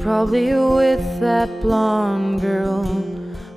probably with that blonde girl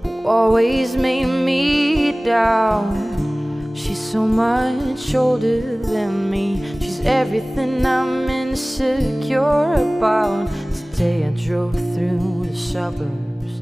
who always made me down. She's so much older than me. She's everything I'm insecure about. Today I drove through the suburbs.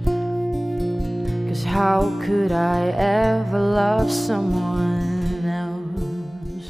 Cause how could I ever love someone else?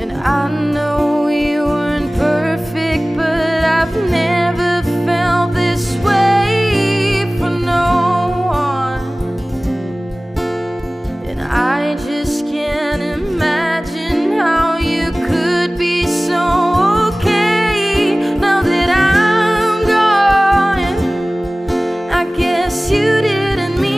And I know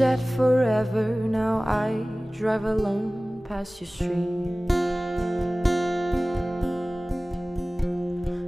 said forever, now I drive alone past your street.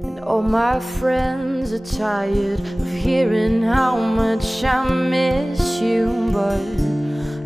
And all my friends are tired of hearing how much I miss you, but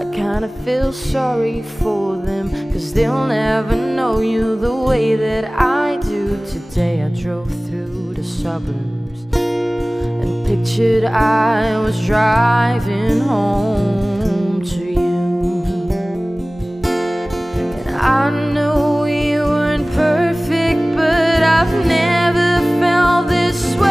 I kinda feel sorry for them, cause they'll never know you the way that I do. Today I drove through the suburbs and pictured I was driving home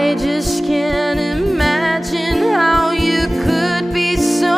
I just can't imagine how you could be so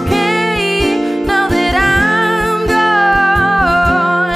okay now that I'm gone.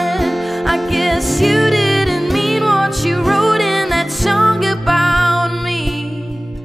I guess you didn't mean what you wrote in that song about me.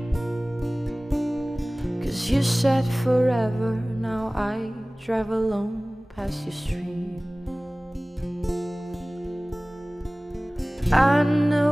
Cause you said forever, now I drive alone past your street. I know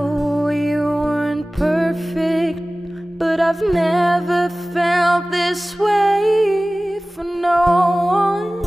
I've never felt this way for no one.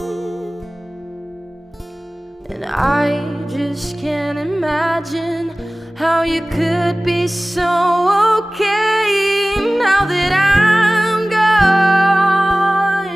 And I just can't imagine how you could be so okay now that I'm gone.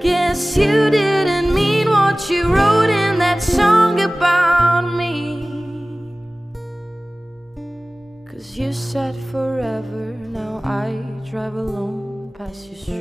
Guess you didn't Cause you said forever, now I drive alone past your street.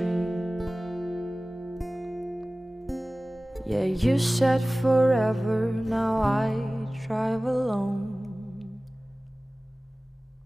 Yeah, you said forever, now I drive alone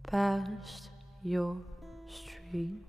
past your street.